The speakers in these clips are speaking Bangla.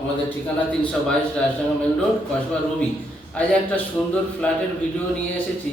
আমাদের ঠিকানা তিনশো বাইশ রাজডাঙ্গা মেন রোড, কসবা রবি। আজ একটা সুন্দর ফ্ল্যাটের ভিডিও নিয়ে এসেছি।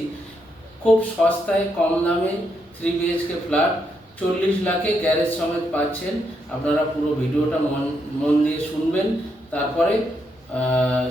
খুব সস্তায়, কম দামে থ্রি বিএইচকে ফ্ল্যাট চল্লিশ লাখে গ্যারেজ সমেত পাচ্ছেন। আপনারা পুরো ভিডিওটা মন মন দিয়ে শুনবেন। তারপরে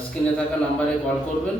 স্ক্রিনে থাকা নাম্বারে কল করবেন।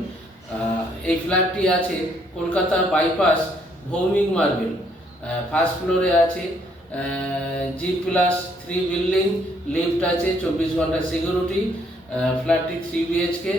এই ফ্ল্যাটটি আছে Kolkata bypass Bhowmick marble first ফ্লোরে আছে G plus three building lift আছে, চব্বিশ ঘণ্টা সিকিউরিটি ফ্ল্যাটটি থ্রি বিএইচকে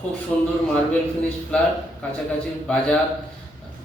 খুব সুন্দর মার্বেল ফিনিশ ফ্ল্যাট কাছাকাছি বাজার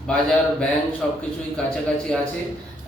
বাজার ব্যাংক সব কিছুই কাছাকাছি আছে।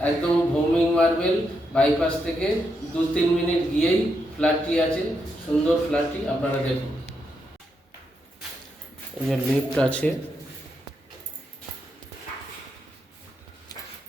একদম ভৌমিক মার্বেল বাইপাস থেকে দু তিন মিনিট গিয়েই ফ্ল্যাটটি আছে, সুন্দর ফ্ল্যাটটি আপনারা দেখুন। এই লিফট আছে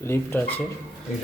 লিফট আছে।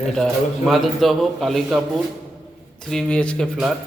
এটা Madurdaha Kalikapur three BHK flat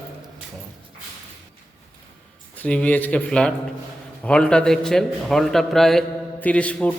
three BHK flat হলটা দেখছেন হলটা প্রায় তিরিশ ফুট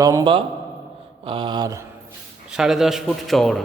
লম্বা আর সাড়ে দশ ফুট চওড়া।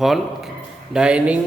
হল ডাইনিং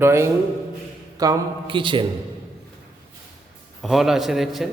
ড্রয়িং কাম কিচেন। হল আছে দেখছেন।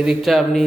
এদিকটা আপনি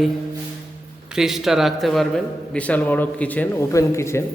ফ্রিজটা রাখতে পারবেন, বিশাল বড় kitchen open kitchen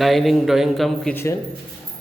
dining drawing cum kitchen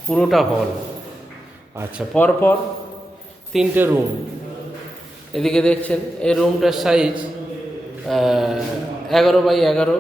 পুরোটা হল আচ্ছা পরপর তিনটে রুম এদিকে দেখছেন, এই রুমটার সাইজ এগারো বাই এগারো।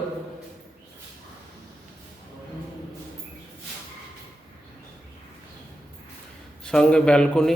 সঙ্গে ব্যালকনি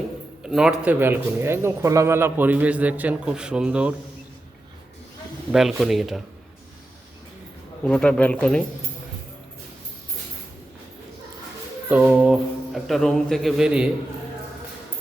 নর্থে ব্যালকনি একদম খোলামেলা পরিবেশ দেখছেন, খুব সুন্দর। ব্যালকনি এটা। পুরোটা ব্যালকনি। তো একটা রুম থেকে বেরিয়ে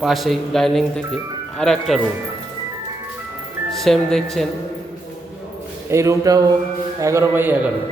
পাশেই ডাইনিং থেকে আর একটা রুম। সেম দেখছেন, এই রুমটাও এগারো বাই এগারো।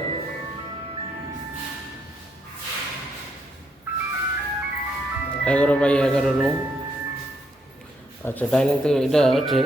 এগারো বাই এগারো রুম। আচ্ছা ডাইনিং থেকে, এটা হচ্ছে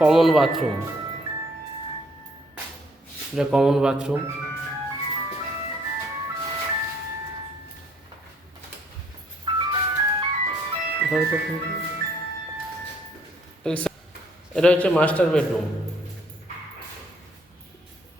কমন বাথরুম এটা কমন বাথরুম এটা হচ্ছে মাস্টার বেডরুম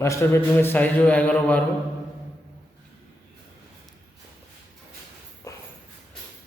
মাস্টার বেডরুমের সাইজও এগারো বারো।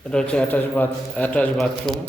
এটা হচ্ছে অ্যাটাচ বাথ অ্যাটাচ বাথরুম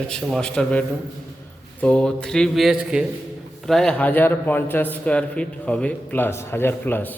হচ্ছে মাস্টার বেডরুম তো থ্রি বিএইচকে প্রায় হাজার পঞ্চাশ স্কোয়ার ফিট হবে প্লাস হাজার প্লাস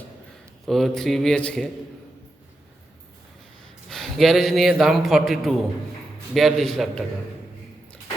তো থ্রি বিএইচকে গ্যারেজ নিয়ে দাম ফর্টি টু বিয়াল্লিশ লাখ টাকা।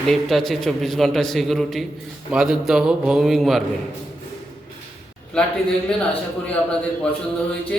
লিফট আছে চব্বিশ ঘণ্টা সিকিউরিটি মাদুরদহ, ভৌমিক মার্বেল ফ্ল্যাটটি দেখলেন আশা করি আপনাদের পছন্দ হয়েছে।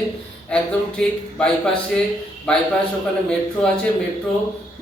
একদম ঠিক বাইপাসে বাইপাস ওখানে মেট্রো আছে। মেট্রো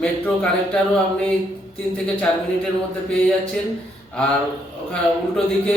মেট্রো কানেক্টারও আপনি তিন থেকে চার মিনিটের মধ্যে পেয়ে যাচ্ছেন। আর ওখানে উল্টো দিকে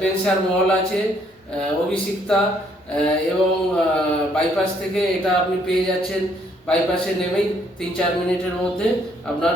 পেনসার মল আছে অভিষিক্তা এবং বাইপাস থেকে এটা আপনি পেয়ে যাচ্ছেন। বাইপাসে নেমেই তিন চার মিনিটের মধ্যে আপনার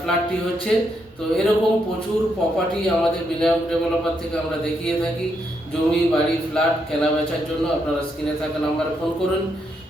ফ্ল্যাটটি হচ্ছে। তো এরকম প্রচুর প্রপার্টি আমাদের বিলিয়াম ডেভেলপার থেকে আমরা দেখিয়ে থাকি। জমি, বাড়ি, ফ্ল্যাট কেনা বেচার জন্য আপনারা স্ক্রিনে থাকা নাম্বারে ফোন করুন।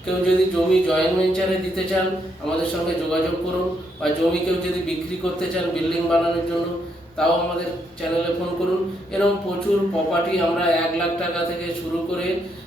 কেউ যদি জমি জয়েন্ট ভেঞ্চারে দিতে চান, আমাদের সঙ্গে যোগাযোগ করুন। বা জমি কেউ যদি বিক্রি করতে চান বিল্ডিং বানানোর জন্য, তাও আমাদের চ্যানেলে ফোন করুন। এরকম প্রচুর প্রপার্টি আমরা এক লাখ টাকা থেকে শুরু করে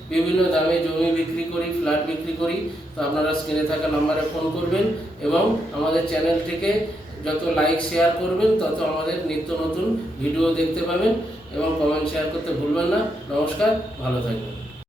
বিভিন্ন দামে জমি বিক্রি করি ফ্ল্যাট বিক্রি করি। তো আপনারা স্ক্রিনে থাকা নাম্বারে ফোন করবেন এবং আমাদের চ্যানেলটিকে যত লাইক শেয়ার করবেন, তত আমাদের নিত্য নতুন ভিডিও দেখতে পাবেন। এবং কমেন্ট শেয়ার করতে ভুলবেন না। নমস্কার, ভালো থাকবেন।